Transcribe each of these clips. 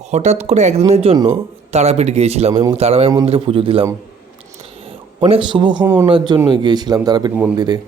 হঠাৎ করে একদিনের জন্য তারাপীঠ গিয়েছিলাম এবং তারামায়ের মন্দিরে পুজো দিলাম। অনেক শুভকামনার জন্য গিয়েছিলাম তারাপীঠ মন্দিরে।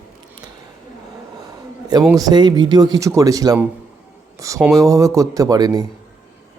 এবং সেই ভিডিও কিছু করেছিলাম। সময় অভাবে করতে পারিনি।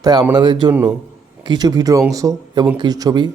তাই আপনাদের জন্য কিছু ভিডিওর অংশ এবং কিছু ছবি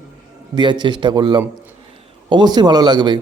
দেওয়ার চেষ্টা করলাম। অবশ্যই ভালো লাগবে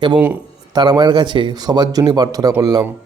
এবং তারা মায়ের কাছে সবার জন্যই প্রার্থনা করলাম।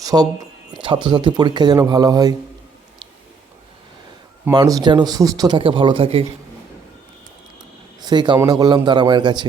সব ছাত্রছাত্রী পরীক্ষা যেন ভালো হয়। মানুষ যেন সুস্থ থাকে, ভালো থাকে, সেই কামনা করলাম তারা মায়ের কাছে।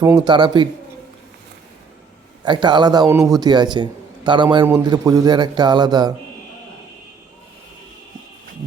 এবং তারাপীঠ একটা আলাদা অনুভূতি আছে। তারা মায়ের মন্দিরে পুজো দেওয়ার একটা আলাদা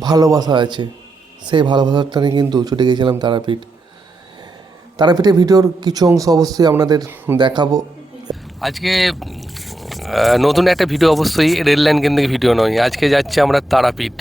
ভালোবাসা আছে। সেই ভালোবাসার টানে কিন্তু ছুটে গিয়েছিলাম তারাপীঠ। তারাপীঠের ভিডিওর কিছু অংশ অবশ্যই আপনাদের দেখাবো। আজকে নতুন একটা ভিডিও অবশ্যই রেল লাইন কেন্দ্রিক ভিডিও নয়। আজকে যাচ্ছে আমরা তারাপীঠ।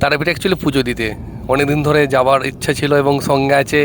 তারাপীঠ অ্যাকচুয়ালি পুজো দিতে। অনেক দিন ধরে যাওয়ার ইচ্ছা ছিল এবং সঙ্গে আছে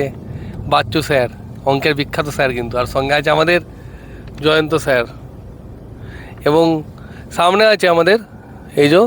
বাচ্চু স্যার, অঙ্কের বিখ্যাত স্যার কিন্তু, আর সঙ্গে আছে আমাদের জয়ন্ত স্যার। এবং সামনে আছে আমাদের এই যে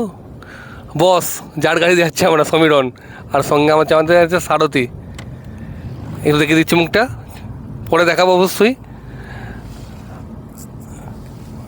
বস, যার গাড়ি যাচ্ছে আমরা, সমীরণ, আর সঙ্গে আমার আমাদের আছে সারথী। এগুলো দেখে দিচ্ছি মুখটা, পরে দেখাবো অবশ্যই।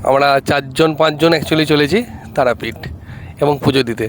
আমরা চারজন, পাঁচজন অ্যাকচুয়ালি চলেছি তারাপীঠ এবং পুজো দিতে।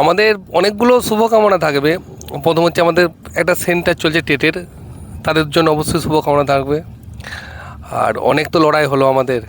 আমাদের অনেকগুলো শুভকামনা থাকবে। প্রথম হচ্ছে আমাদের একটা সেন্টার চলছে টেটের। তাদের জন্য অবশ্যই শুভকামনা থাকবে। আর অনেক তো লড়াই হলো আমাদের।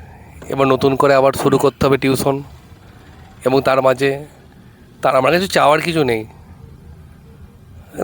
এবার নতুন করে আবার শুরু করতে হবে টিউশন এবং তার মাঝে, তার আমার কিছু চাওয়ার কিছু নেই।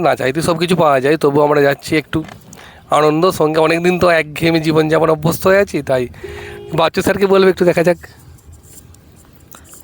না চাইতে সব কিছু পাওয়া যায়, তবু আমরা যাচ্ছি একটু আনন্দ। সঙ্গে অনেক দিন তো একঘেয়েমি জীবনযাপন অভ্যস্ত হয়ে আছি, তাই বাচ্চু স্যারকে বলবে একটু দেখা যাক।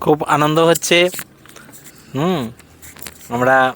খুব আনন্দ হচ্ছে। হুম, আমরা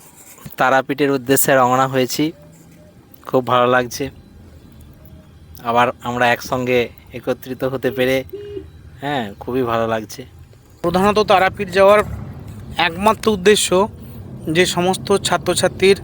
তারাপীঠের উদ্দেশ্যে রওনা হয়েছি। খুব ভালো লাগছে। আবার আমরা একসঙ্গে একত্রিত হতে পেরে হ্যাঁ খুবই ভালো লাগছে। প্রধানত তারাপীঠ যাওয়ার একমাত্র উদ্দেশ্য যে সমস্ত ছাত্রছাত্রীর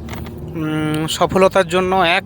সফলতার জন্য এক।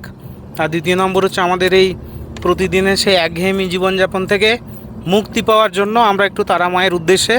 আর দ্বিতীয় নম্বর হচ্ছে আমাদের এই প্রতিদিনের সেই একঘেয়েমি জীবনযাপন থেকে মুক্তি পাওয়ার জন্য আমরা একটু তারা মায়ের উদ্দেশ্যে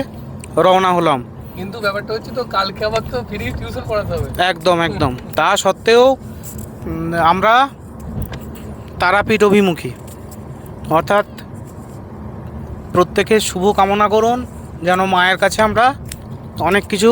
রওনা হলাম। কিন্তু ব্যাপারটা হচ্ছে তো কালকে আবার তো ফ্রি টিউশন পড়াতে হবে। একদম একদম। তা সত্ত্বেও আমরা তারাপীঠ অভিমুখী। অর্থাৎ প্রত্যেকের শুভ কামনা করুন, যেন মায়ের কাছে আমরা অনেক কিছু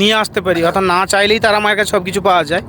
নিয়ে আসতে পারি। অর্থাৎ না চাইলেই তারা মায়ের কাছে সব কিছু পাওয়া যায়।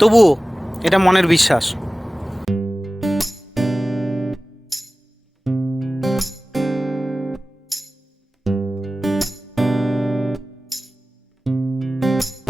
তবুও এটা মনের বিশ্বাস।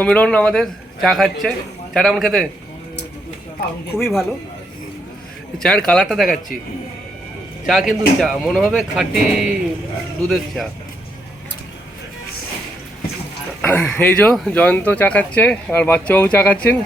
সমীরণ আমাদের চা খাচ্ছে। চাটা আমার খেতে? খুবই ভালো। চায়ের কালারটা দেখাচ্ছি। চা কিন্তু চা মনে হবে খাঁটি দুধের চা। এই যে জয়ন্ত চা খাচ্ছে আর বাচ্চাবাবু চা খাচ্ছেন।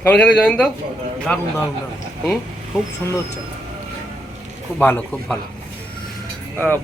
কেমন খেতে জয়ন্ত? দারুণ দারুণ হুম? খুব সুন্দর চা। খুব ভালো খুব ভালো।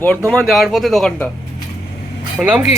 বর্ধমান যাওয়ার পথে দোকানটা। ওর নাম কি?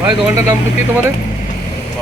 ভাই দোকানটার নাম কি তোমাদের?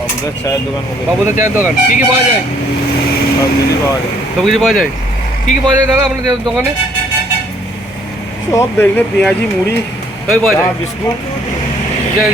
আমাদের চায়ের দোকান বাবুদের চায়ের দোকান। কি কি পাওয়া যায়? সব কিছু পাওয়া যায়। সব কিছু পাওয়া যায়? কি কি পাওয়া যায় দাদা আপনাদের দোকানে? সব দেখলে পেঁয়াজি মুড়ি সবই পাওয়া যায়। বিস্কুট।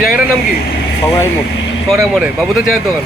জায়গাটার নাম কি? সবাই মোট সরে মরে বাবুদের চায়ের দোকান।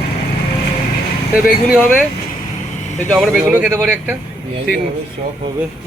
সে বেগুনি হবে। এই তো আমরা বেগুনও খেতে পারি একটা।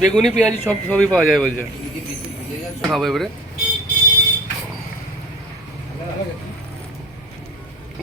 বেগুনি পেঁয়াজি সব সবই পাওয়া যায় বলছে। খাব এবারে।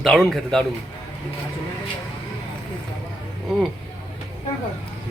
দারুণ খেতে দারুণ।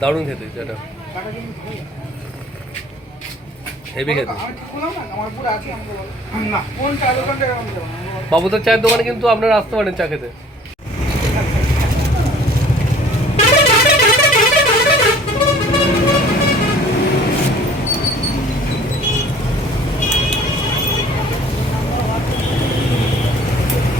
দারুণ খেতে এটা। হেভি খেতে। বাবুদের চায়ের দোকানে কিন্তু আপনারা আসতে পারেন চা খেতে।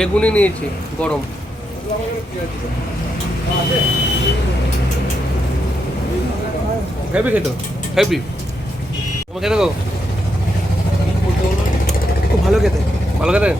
বেগুনি নিয়েছি গরম। হেভি খেতো হেভি তোমার খেতে গো খুব ভালো খেতে। ভালো খেতে?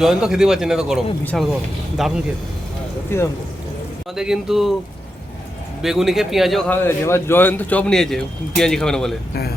জয়ন্ত খেতে পাচ্ছেন না তো গরম। বিশাল গরম দারুণ খেতে সত্যি দারুণ আমাদের কিন্তু বেগুনি খেয়ে পেঁয়াজও খাওয়া হয়েছে এবার জয়ন্ত চপ নিয়েছে পেঁয়াজি খাবে না বলে। হ্যাঁ।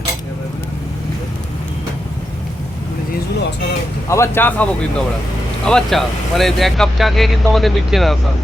আবার চা খাব কিন্তু আমরা। আবার চা। মানে এক কাপ চা খেয়ে কিন্তু আমাদের মিটছে না স্যার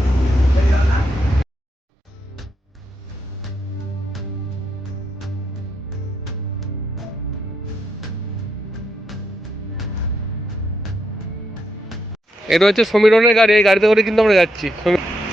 এটা হচ্ছে সমীরনের গাড়ি এই গাড়িতে করে কিন্তু আমরা যাচ্ছি।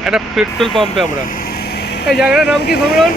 একটা পেট্রোল পাম্পে আমরা। এই জায়গাটার নাম কি সমীরন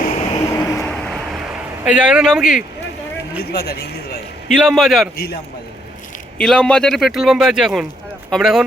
এই জায়গাটার নাম কি? ইলাম বাজার। ইলাম বাজার। ইলাম বাজারে পেট্রোল পাম্পে আছে এখন। আমরা এখন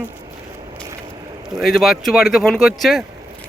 এই যে বাচ্চু বাড়িতে ফোন করছে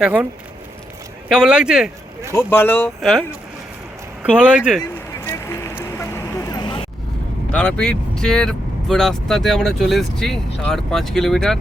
এখন। কেমন লাগছে? খুব ভালো। হ্যাঁ? খুব ভালো লাগছে? তারাপীঠের রাস্তাতে আমরা চলে এসেছি আর পাঁচ কিলোমিটার।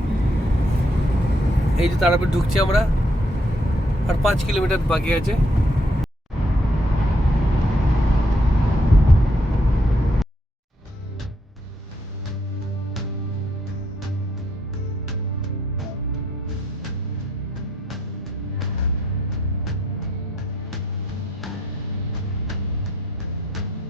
এই যে তারাপীঠ ঢুকছি আমরা আর পাঁচ কিলোমিটার বাকি আছে।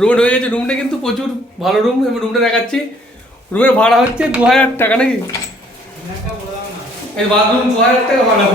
রুমে ঢুকে গেছে। রুমটা কিন্তু প্রচুর ভালো রুম এবং রুমটা দেখাচ্ছি। রুমের ভাড়া হচ্ছে দু হাজার টাকা নাকি? এই বাথরুম দু হাজার টাকা ভাড়া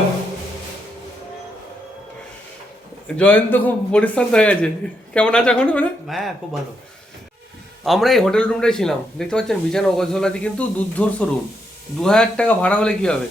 জয়ন্ত খুব পরিশ্রান্ত হয়ে গেছে। কেমন আছে এখন মানে হ্যাঁ খুব ভালো। আমরা এই হোটেল রুমটাই ছিলাম। দেখতে পাচ্ছেন বিছানা অগজলাতে কিন্তু দুর্ধর্ষ রুম দু হাজার টাকা ভাড়া হলে কি হবে?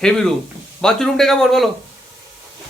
হেভি রুম বাথরুমটা কেমন বলো?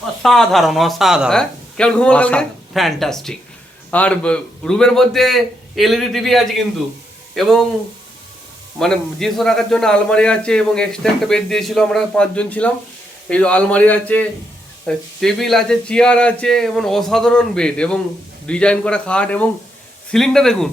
অসাধারণ অসাধারণ। হ্যাঁ? কেমন ঘুমাল কালকে? ফ্যান্টাস্টিক আর রুমের মধ্যে এলইডি টিভি আছে কিন্তু। এবং মানে জিনিস রাখার জন্য আলমারি আছে এবং এক্সট্রা একটা বেড দিয়েছিল, আমরা পাঁচজন ছিলাম। এই আলমারি আছে, টেবিল আছে, চেয়ার আছে, এবং অসাধারণ বেড এবং ডিজাইন করা খাট এবং সিলিংটা দেখুন,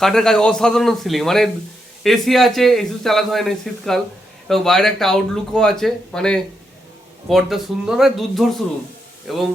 খাটের কাছে অসাধারণ সিলিং। মানে এসি আছে এসি চালাতে হয় না শীতকাল। এবং বাইরে একটা আউটলুকও আছে মানে পর্দা সুন্দর মানে দুর্ধর্ষ রুম এবং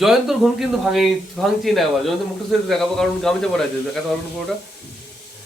জয়ন্তর ঘুম কিন্তু ভাঙে ভাঙছি না আবার জয়ন্ত মুখটা সাথে দেখাবো কারণ গামছা পড়া আছে দেখাতে পারবেন পুরোটা।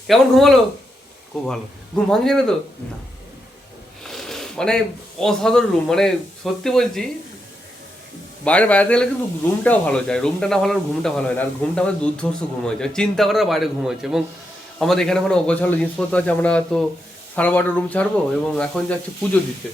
কেমন ঘুমালো? খুব ভালো। ঘুম ভাঙছে না তো? মানে অসাধারণ রুম মানে সত্যি বলছি বাইরে বেড়াতে গেলে কিন্তু রুমটাও ভালো যায় রুমটা না ভালো ঘুমটা ভালো হয় না। আর ঘুমটা আমাদের দুর্ধর্ষ ঘুম হয়েছে। চিন্তা করার বাইরে ঘুম হয়েছে। এবং আমাদের এখানে কোনো অগোছালো জিনিসপত্র আছে আমরা তো সাড়ে বারোটা রুম ছাড়বো এবং এখন যাচ্ছি পুজো দিতে।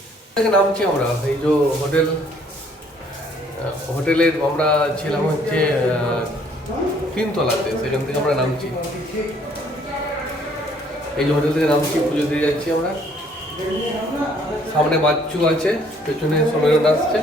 নামছি আমরা এই যে হোটেল হোটেলের আমরা ছিলাম হচ্ছে তিনতলাতে সেখান থেকে আমরা নামছি। এই যে হোটেল থেকে নামছি পুজো দিয়ে যাচ্ছি আমরা। সামনে বাচ্চু আছে পেছনে সমীরণ আসছে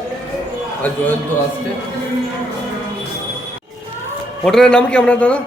আর জয়ন্ত আসছে। হোটেলের নাম কি আপনার দাদা?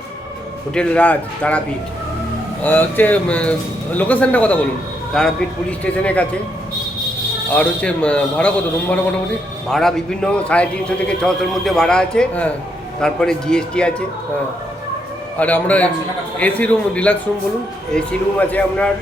হোটেল রাজ তারাপীঠ। হচ্ছে লোকেশনটা কথা বলুন। তারাপীঠ পুলিশ স্টেশনের কাছে। আর হচ্ছে ভাড়া কত? রুম ভাড়া মোটামুটি? ভাড়া বিভিন্ন সাড়ে তিনশো থেকে ছশোর মধ্যে ভাড়া আছে। হ্যাঁ। তারপরে জিএসটি আছে। হ্যাঁ। আর আমরা এসি রুম রিল্যাক্স রুম বলুন? এসি রুম আছে আপনার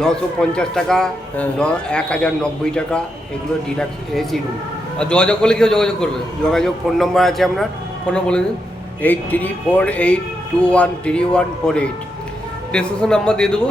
নশো পঞ্চাশ টাকা হ্যাঁ। ন এক হাজার নব্বই টাকা এগুলো ডিলাক্স এসি রুম আর যোগাযোগ করলে কেউ যোগাযোগ করবে? যোগাযোগ ফোন নম্বর আছে আপনার? ফোন বলে দিন। Eight three four eight two one three one four eight. Description number দিয়ে দেবো।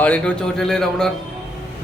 আর এটা হচ্ছে হোটেলের আপনার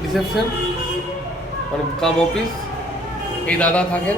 রিসেপশন মানে কাম অফিস এই দাদা থাকেন।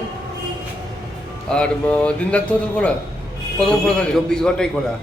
আর উম, দিন রাত হোটেল খোলা? কত খোলা থাকে? চব্বিশ ঘন্টাই খোলা।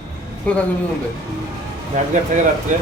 খোলা থাকে চব্বিশ ঘন্টায় ম্যানেজার থেকে রাত্রে।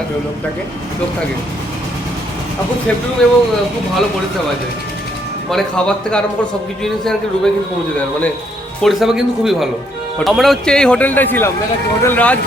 এত লোক থাকে লোক থাকে। আর খুব সেফটি রুম এবং খুব ভালো পরিষেবা আছে। মানে খাবার থেকে আরম্ভ করে সব কিছু জিনিস আর কি রুমে কিন্তু পৌঁছে দেয়। মানে পরিষেবা কিন্তু খুবই ভালো। আমরা হচ্ছে এই হোটেলটায় ছিলাম। দেখাচ্ছি হোটেল রাজ।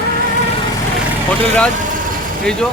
হোটেল রাজ এই যে।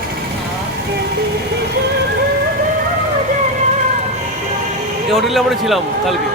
এই হোটেলে আমরা ছিলাম কালকে।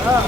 ডালা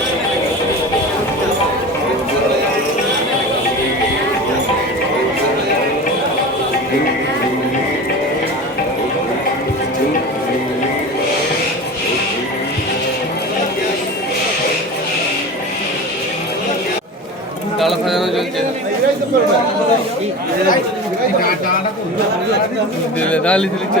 দিলে ডালি দিচ্ছে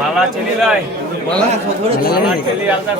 মালা চেলি মালা আলদা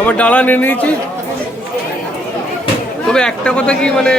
আমার ডালা নিয়ে নিয়েছি। তবে একটা কথা কি মানে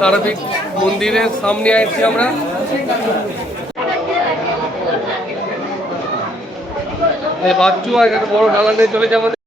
তারাপীঠ মন্দিরের সামনে আসছি আমরা বাচ্চু আর একটা বড় ডালা নিয়ে চলেছে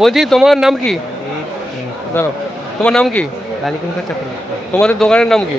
বলছি তোমার নাম কি? দাঁড়াও তোমার নাম কি? চাপড়ি তোমাদের দোকানের নাম কি?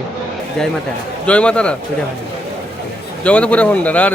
জয় মাতা জয় মাতারা জয় মাতা আর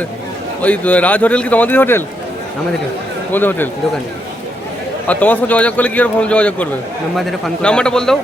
ওই রাজ হোটেল কি তোমাদের হোটেল? আমাদের তোমাদের হোটেল? দোকানে। আর তোমার সঙ্গে যোগাযোগ করলে কি ফোন যোগাযোগ করবে? নাম্বার ফোন নাম্বারটা বল দাও।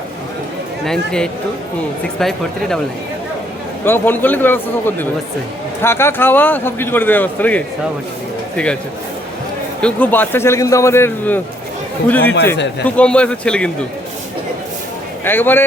Nine three eight two six five four three double nine. তোমাকে ফোন করলে তো ব্যবস্থা সব করে দেবে। থাকা খাওয়া সব কিছু করে দেবে ব্যবস্থা নাকি? ঠিক আছে। কিন্তু খুব বাচ্চা ছেলে কিন্তু আমাদের পুজো দিচ্ছে। হ্যাঁ। খুব কম বয়সের ছেলে কিন্তু। একবারে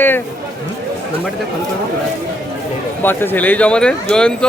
বাচ্চা ছেলে এই যে আমাদের জয়ন্ত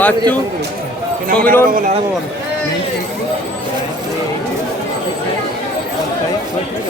বাচ্চু সমীরণ।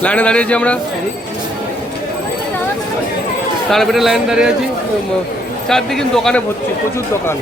লাইনে দাঁড়িয়েছি আমরা। তারপরে লাইন দাঁড়িয়ে আছি। চারদিকে দোকানে ভর্তি প্রচুর দোকান।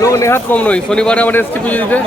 লোক নেহাত কম নয় শনিবারে আমরা এসছি পুজো দিতে।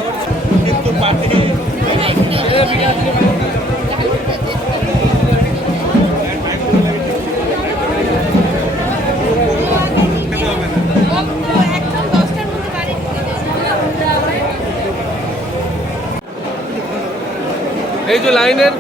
এই যে লাইনের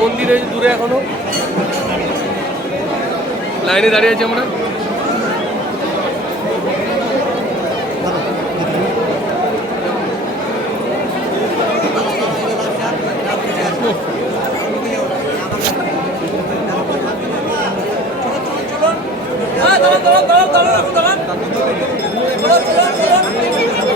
মন্দির এই দূরে এখনও। লাইনে দাঁড়িয়ে আছি আমরা।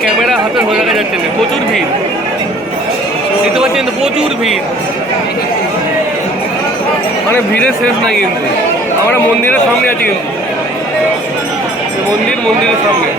ক্যামেরা হাতে হয়ে দেখা যাচ্ছে না প্রচুর ভিড়। দেখতে পাচ্ছেন তো, প্রচুর ভিড়। মানে ভিড়ের শেষ নাই কিন্তু। আমরা মন্দিরের সামনে আছি কিন্তু। মন্দির, মন্দিরের সামনে।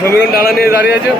সমীরণ ডালা নিয়ে দাঁড়িয়ে আছে।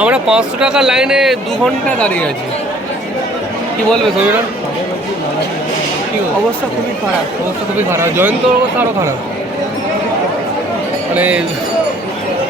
আমরা পাঁচশো টাকার লাইনে দু ঘণ্টা দাঁড়িয়ে আছি। কি বলবে সমীরণ কি অবস্থা খুবই খারাপ। অবস্থা খুবই খারাপ। জয়ন্তর অবস্থা আরও খারাপ। মানে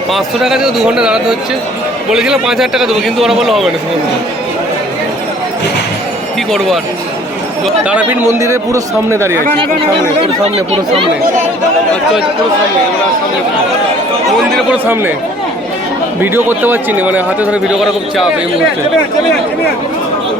পাঁচশো টাকা দিয়ে দু ঘণ্টা দাঁড়াতে হচ্ছে। বলেছিলাম পাঁচ হাজার টাকা দেবো কিন্তু ওরা বললে হবে না সমস্ত কী করব আর? তারাপীঠ মন্দিরের পুরো সামনে দাঁড়িয়ে আছে। সামনে পুরো সামনে। পুরো সামনে আচ্ছা আচ্ছা পুরো সামনে আমরা সামনে। মন্দিরের পুরো সামনে। ভিডিও করতে পারছি না মানে হাতে ধরে ভিডিও করা খুব চাপ এই মুহূর্তে।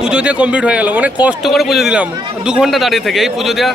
পুজো দিয়ে কমপ্লিট হয়ে গেল মানে কষ্ট করে পুজো দিলাম। দু ঘণ্টা দাঁড়িয়ে থেকে এই পুজো দেওয়া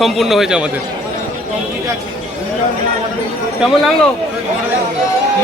সম্পূর্ণ হয়েছে আমাদের। কেমন লাগল?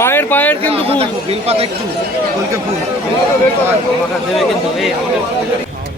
মায়ের পায়ের কিন্তু ফুল।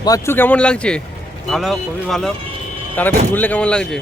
বাচ্চু কেমন লাগছে? ভালো খুবই ভালো। তারাপীঠ ঘুরলে কেমন লাগছে?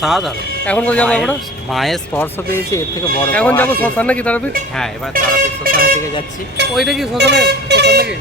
সাধারণ এখন কোথায় যাব আমরা? মায়ের স্পর্শ পেয়েছে এর থেকে বড় এখন যাব শ্মশান নাকি তারাপীঠ? হ্যাঁ এবার তারাপীঠ শ্মশানের দিকে যাচ্ছি। ওইটা কি শ্মশানে? শ্মশান নাকি?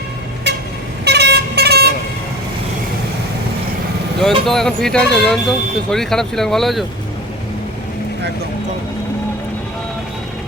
জয়ন্ত এখন ফিট আছে? জয়ন্ত তুই শরীর খারাপ ছিল ভালো আছো?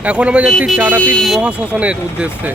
এখন আমরা যাচ্ছি চারাপীঠ মহাশ্মশানের উদ্দেশ্যে।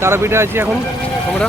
তারাপীঠে আছি এখন আমরা।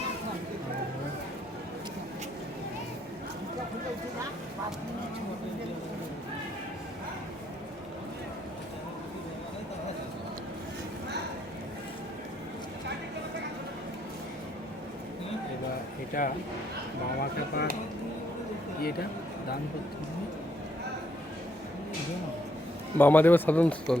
বামাদেবের সাধন স্থল।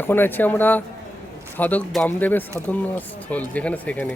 এখন আছি আমরা সাধক বামদেবের সাধন স্থল যেখানে সেখানে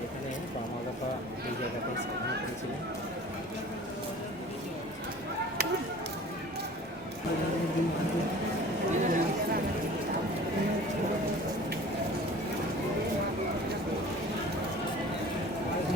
যেখানে মামা খেপা এই জায়গাটায় সাধনা করেছিলেন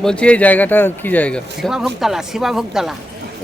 বলছি এই জায়গাটা কি জায়গা? শিবাভোগতলা শিবাভোগতলা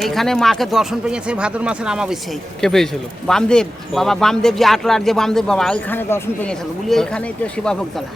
এইখানে মাকে দর্শন পেয়েছে ভাদ্র মাসের আমাবস্যায় কে পেয়েছিল? বামদেব বাবা বামদেব যে আটলার যে বামদেব বাবা ওইখানে দর্শন পেয়েছিল বলি এইখানে তো শিবাভোগতলা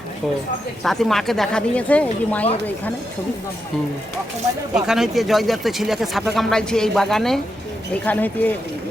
তাতে মাকে দেখা দিয়েছে এই যে মায়ের এইখানে ছবি। এখানে হইতে জয় দত্ত ছেলেকে সাপে কামড়াইছে এই বাগানে। এইখানে হইতে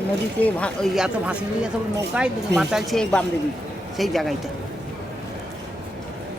নদীতে ওই এত ভাসি নিয়ে এত নৌকায় বাঁচাইছে এই বামদেবী সেই জায়গাটা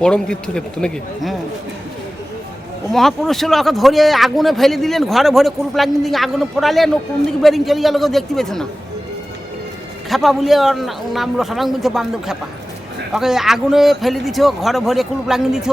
পরম তীর্থক্ষেত্র নাকি? হুম। ও মহাপুরুষ ছিল, ওকে ধরে আগুনে ফেলে দিলেন, ঘরে ভরে কুরুপ লাগিয়ে দিকে আগুনে পোড়ালেন, ও কোন দিকে বেরিং চলে গেল দেখতে পেত না। খেপা বলে ওর নাম রসনাং বলছে বামদেব খেপা। ওকে আগুনে ফেলে দিছ, ঘরে ভরে কুলুপ লাগিয়ে দিছ,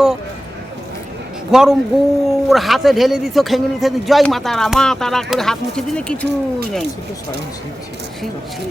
গরম গুড় হাতে ঢেলে দিছ, খেঙে দিতে জয় মা তারা মা তারা করে হাত মুছে দিলে কিছুই নেই।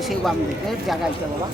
সেই বামদেবের জায়গাটা বাবা।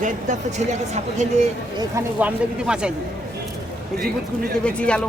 জয় দত্ত ছেলেকে সাপে খেলে এখানে বামদেবীতে বাঁচাই দিল। এই জীবতকুলিতে বেঁচে গেল।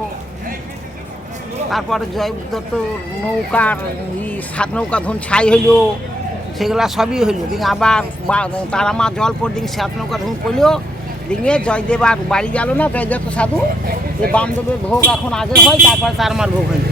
তারপরে জয় দত্ত নৌকার ই সাত নৌকা ধন ছাই হইল, সেগুলা সবই হইল। দিন আবার তারা মা জল পর দিন সাত নৌকা ধন পড়ল, দিনে জয়দেব আর বাড়ি গেল না, জয় দত্ত সাধু। যে বামদেবের ভোগ এখন আগে হয়, তারপরে তার মার ভোগ হইল।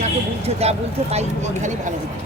যাকে বলছে, যা বলছে, তাই এখানে ভালো হচ্ছে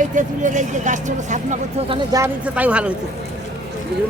এই তেঁতুলের এই যে গাছ ছিল সাধনা করতে ওখানে যা দিচ্ছে তাই ভালো হইতো।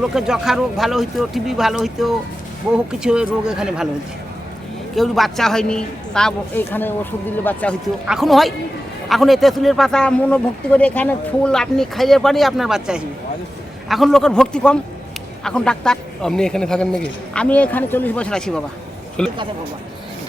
লোকের যক্ষা রোগ ভালো হইতো, টিবি ভালো হইতো, বহু কিছু রোগ এখানে ভালো হইতো কেউ বাচ্চা হয়নি তা এখানে ওষুধ দিলে বাচ্চা হইতো। এখনও হয়। এখন এই তেঁতুলের পাতা মনোভক্তি করে এখানে ফুল আপনি খাইলে পরে আপনার বাচ্চা আসবে এখন লোকের ভক্তি কম। এখন ডাক্তার। আপনি এখানে থাকেন নাকি? আমি এখানে চল্লিশ বছর আছি বাবা। কাছে বাবা।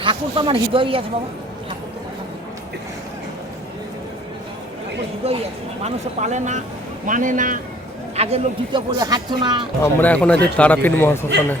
ঠাকুর তো আমার হৃদয়ই আছে বাবা। হৃদয়ই আছে। মানুষে পালে না মানে না। আগের লোক জুতো পরে হাঁটছো না। আমরা এখন আছি তারাপীঠ মহাশ্মশানে।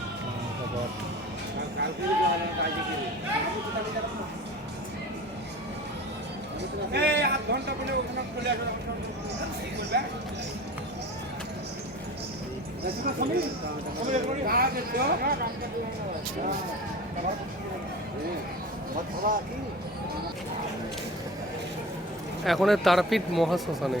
এখন তারপীঠ মহাশ্মশানে।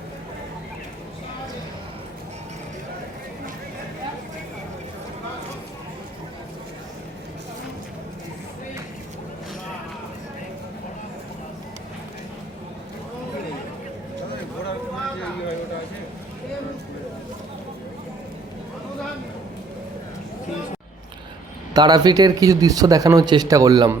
তারাপীঠের কিছু দৃশ্য দেখানোর চেষ্টা করলাম।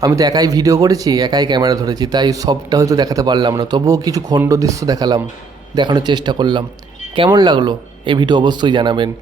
আমি তো একাই ভিডিও করেছি, একাই ক্যামেরা ধরেছি, তাই সবটা হয়তো দেখাতে পারলাম না। তবুও কিছু খণ্ড দৃশ্য দেখালাম, দেখানোর চেষ্টা করলাম। কেমন লাগল? এই ভিডিও অবশ্যই জানাবেন।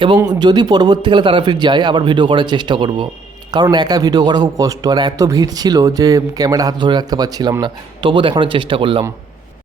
এবং যদি পরবর্তীকালে তারাপীঠ যাই আবার ভিডিও করার চেষ্টা করব। কারণ একা ভিডিও করা খুব কষ্ট, আর এত ভিড় ছিল যে ক্যামেরা হাতে ধরে রাখতে পারছিলাম না। তবুও দেখানোর চেষ্টা করলাম।